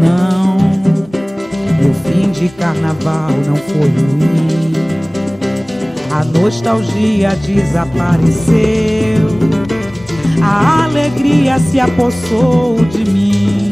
Não, o fim de carnaval não foi ruim. A nostalgia desapareceu, a alegria se apossou de mim.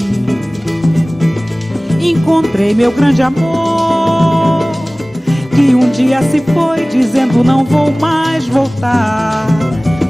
Encontrei meu grande amor, que um dia se foi dizendo não vou mais voltar,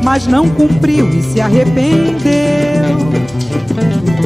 mas não cumpriu e se arrependeu.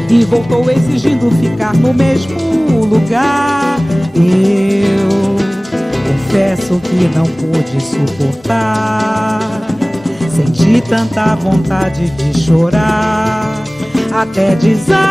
E voltou exigindo ficar no mesmo lugar. Eu confesso que não pude suportar. Senti tanta vontade de chorar, até desabafar.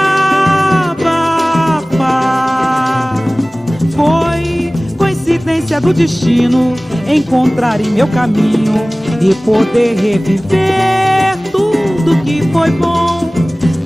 Foi coincidência do destino encontrar em meu caminho e poder reviver tudo que foi bom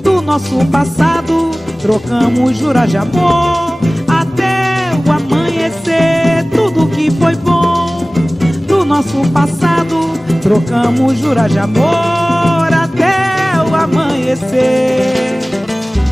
do nosso passado. Trocamos juras de amor Trocamos juras de amor até o amanhecer.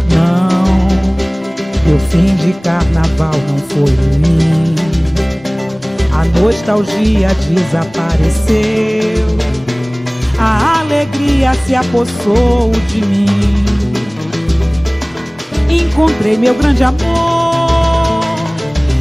Não, o fim de carnaval não foi ruim. A nostalgia desapareceu. A alegria se apossou de mim. Encontrei meu grande amor,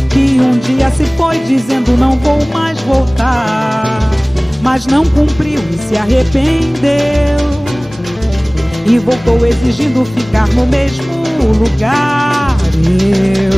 que um dia se foi dizendo não vou mais voltar, mas não cumpriu e se arrependeu. E voltou exigindo ficar no mesmo lugar. Eu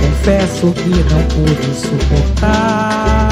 confesso que não pude suportar.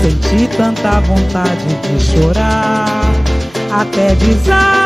Senti tanta vontade de chorar, até desabafar.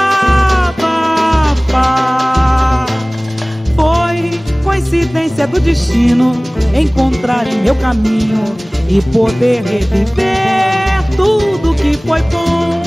Foi coincidência do destino encontrar em meu caminho e poder reviver tudo que foi bom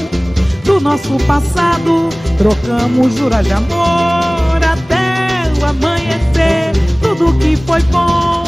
do nosso passado. Trocamos juras de amor até o amanhecer. Tudo que foi bom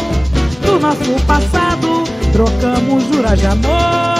do nosso passado. Trocamos juras de amor